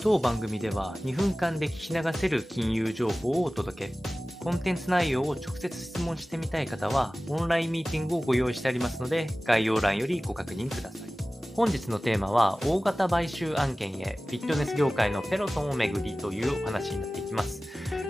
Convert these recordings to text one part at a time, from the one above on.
当番組では2分間で聞き流せる金融情報をお届け。コンテンツ内容を直接質問してみたい方は、オンラインミーティングをご用意してありますので、概要欄よりご確認ください。本日のテーマは、大型買収案件へ、フィットネス業界のペロトンをめぐりというお話になっていきます。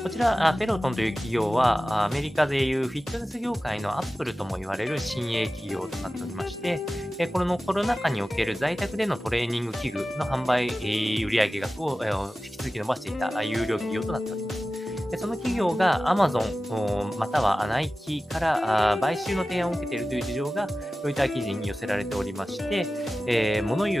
こちら、ペロトンという企業は、アメリカでいうフィットネス業界のアップルとも言われる新鋭企業となっておりまして、このコロナ禍における在宅でのトレーニング器具の販売売上額を引き続き伸ばしていた有料企業となっております。でその企業が Amazon またはナイキから買収の提案を受けているという事情がロイター記事に寄せられておりまして、えー、物言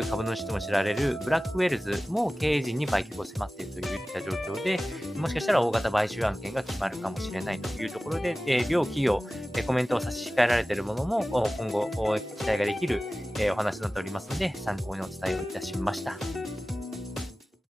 う株主とも知られるブラックウェルズも経営陣に売却を迫っているといった状況で、もしかしたら大型買収案件が決まるかもしれないというところで、えー、両企業、えコメントを差し控えられているものも今後期待ができる、えお話となっておりますので、参考にお伝えをいたしました。